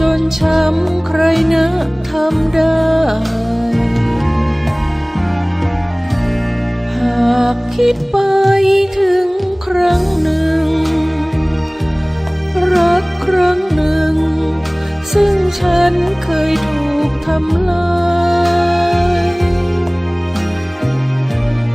จนช้ำใครนะทำได้ หากคิดไปถึงครั้งหนึ่ง รักครั้งหนึ่ง ซึ่งฉันเคยถูกทำลาย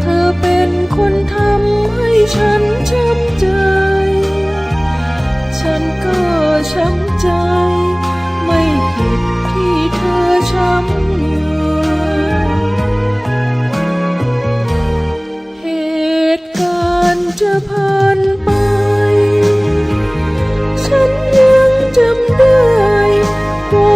เธอเป็นคนทำให้ฉันช้ำใจ ฉันก็ช้ำ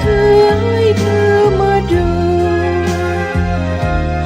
เธอให้เธอมาดู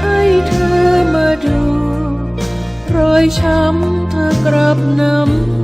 ให้เธอมาดู รอยช้ำเธอกลับน้ำ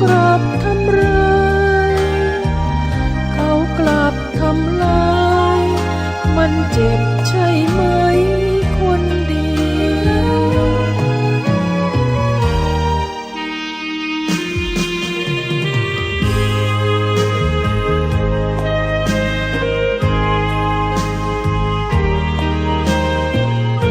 ครับท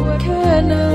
รู้หรื